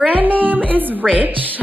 Brand name is RXCH.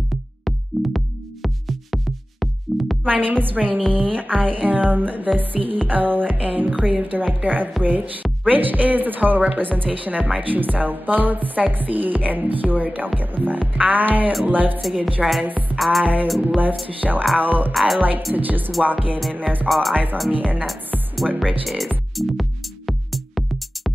My name is Rainy. I am the CEO and creative director of RXCH. RXCH is the total representation of my true self, both sexy and pure, don't give a fuck. I love to get dressed. I love to show out. I like to just walk in and there's all eyes on me and that's what RXCH is.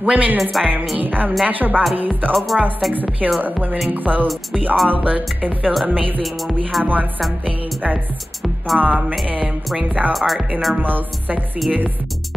Women inspire me. Um, natural bodies, the overall sex appeal of women in clothes. We all look and feel amazing when we have on something that's bomb and brings out our innermost sexiest.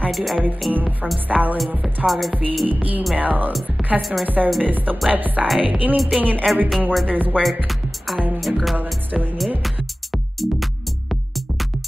I do everything from styling, photography, emails, customer service, the website, anything and everything where there's work, I'm the girl that's doing it.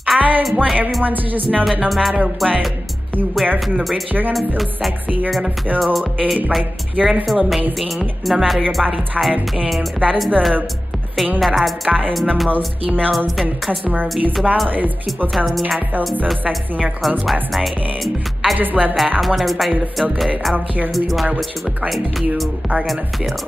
I want everyone to just know that no matter what you wear from the RXCH, you're gonna feel sexy, you're gonna feel it, like, you're gonna feel amazing no matter your body type. And that is the thing that I've gotten the most emails and customer reviews about is people telling me I felt so sexy in your clothes last night. And I just love that. I want everybody to feel good. I don't care who you are, what you look like, you are gonna feel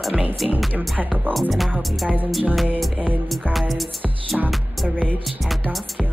amazing, impeccable. And I hope you guys enjoy it and you guys shop the RXCH at Dolls Kill.